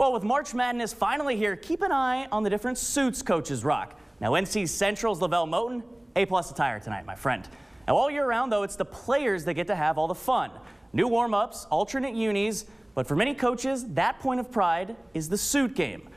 Well, with March Madness finally here, keep an eye on the different suits coaches rock. Now, NC Central's LeVelle Moton, A-plus attire tonight, my friend. Now, all year round, though, it's the players that get to have all the fun. New warm-ups, alternate unis, but for many coaches, that point of pride is the suit game.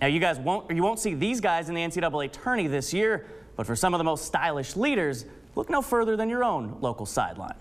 Now, you guys won't, you won't see these guys in the NCAA tourney this year, but for some of the most stylish leaders, look no further than your own local sideline.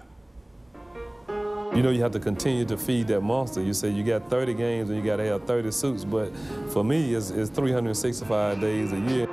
You know you have to continue to feed that monster. You say you got 30 games and you got to have 30 suits, but for me, it's, it's 365 days a year.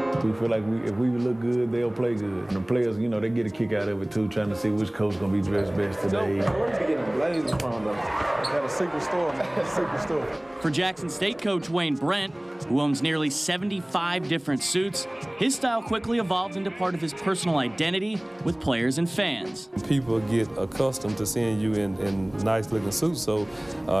We feel like we, if we look good, they'll play good. And the players, you know, they get a kick out of it too, trying to see which coach gonna be dressed best today. Where are you getting blazers from, though? Got a secret store, man. secret store. For Jackson State coach Wayne Brent, who owns nearly 75 different suits, his style quickly evolved into part of his personal identity with players and fans. People get accustomed to seeing you in, in nice looking suits, so uh,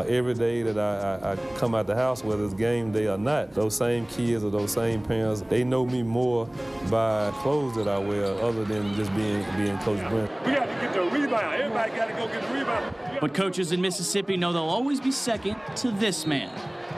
every day that I, I, I come out the house, whether it's game day or not, those same kids or those same parents, they know me more by clothes that I wear other than just being, being Coach Brent. We got to get the rebound. Everybody got to go get the rebound. But coaches in Mississippi know they'll always be second to this man,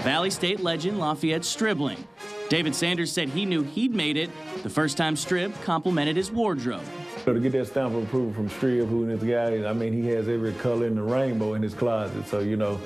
Valley State legend Lafayette Stribling. David Sanders said he knew he'd made it the first time Strib complimented his wardrobe. So to get that stamp of approval from Strib, who this guy, I mean, he has every color in the rainbow in his closet. So, you know,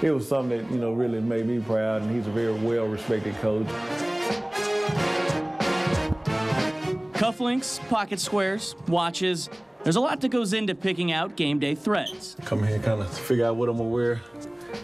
it was something that, you know, really made me proud, and he's a very well-respected coach. Cufflinks, pocket squares, watches. There's a lot that goes into picking out game day threads. Come here, kind of figure out what I'm gonna wear.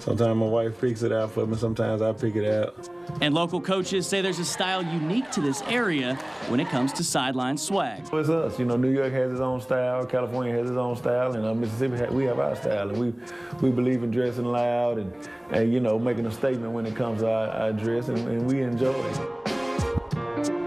Sometimes my wife picks it out for me, sometimes I pick it out. And local coaches say there's a style unique to this area when it comes to sideline swag. It's us, you know, New York has its own style, California has its own style, and uh, Mississippi, we have our style. And we, we believe in dressing loud and, and, you know, making a statement when it comes to our, our dress, and, and we enjoy it.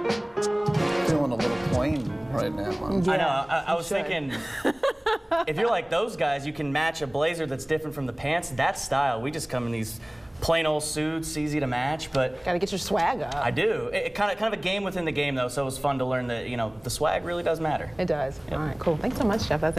Feeling a little plain right now. man. I know. I, I was thinking, if you're like those guys, you can match a blazer that's different from the pants. That style. We just come in these plain old suits, easy to match, but Got to get your swag up. I do. It, it kind of kind of a game within the game though, so it was fun to learn that you know the swag really does matter. it does. All right, cool. Thanks so much, Jeff. That's